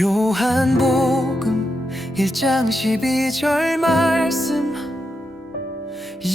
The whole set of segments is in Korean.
요한복음 1장 12절 말씀.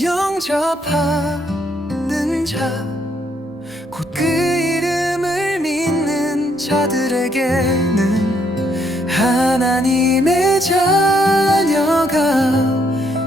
영접하는 자 곧 그 이름을 믿는 자들에게는 하나님의 자녀가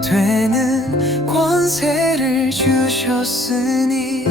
되는 권세를 주셨으니.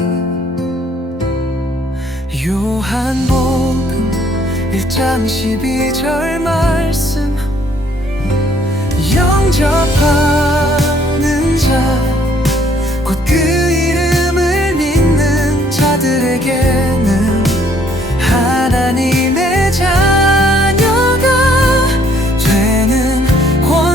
요한복음 1장 12절 말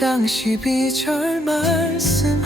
1장 12절 말씀.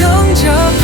영접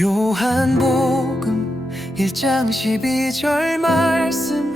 요한복음 1장 12절 말씀.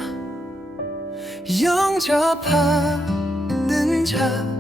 영접하는 자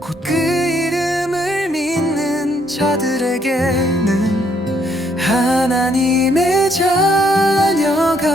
곧 그 이름을 믿는 자들에게는 하나님의 자녀가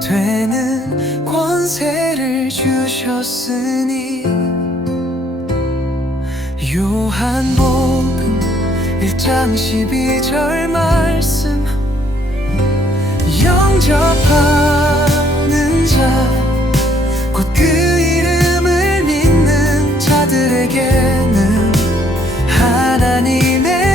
되는 권세를 주셨으니. 요한복음 1장 12절 말씀 영접하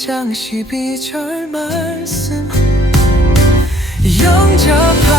1장 12절 말씀. 영접하